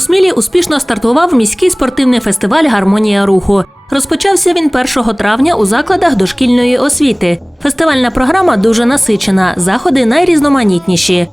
У Смілі успішно стартував міський спортивний фестиваль Гармонія руху. Розпочався він 1 травня у закладах дошкільної освіти. Фестивальна програма дуже насичена, заходи найрізноманітніші.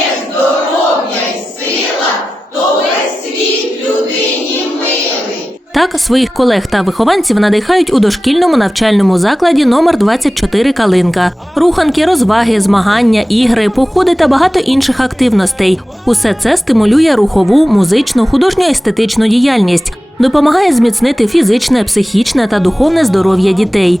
Так своїх колег та вихованців надихають у дошкільному навчальному закладі номер 24 Калинка. Руханки, розваги, змагання, ігри, походи та багато інших активностей. Усе це стимулює рухову, музичну, художньо-естетичну діяльність, допомагає зміцнити фізичне, психічне та духовне здоров'я дітей.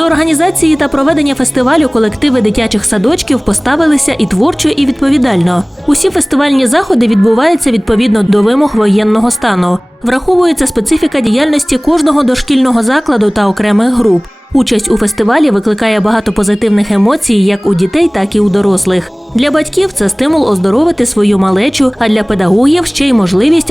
До організації та проведення фестивалю колективи дитячих садочків поставилися і творчо, і відповідально. Усі фестивальні заходи відбуваються відповідно до вимог воєнного стану. Враховується специфіка діяльності кожного дошкільного закладу та окремих груп. Участь у фестивалі викликає багато позитивних емоцій як у дітей, так і у дорослих. Для батьків це стимул оздоровити свою малечу, а для педагогів ще й можливість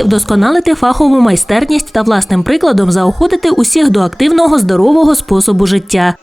вдосконалити фахову майстерність та власним прикладом заохотити усіх до активного здорового способу життя.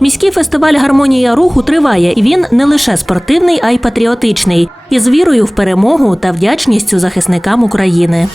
Міський фестиваль Гармонія руху триває, і він не лише спортивний, а й патріотичний, із вірою в перемогу та вдячністю захисникам України.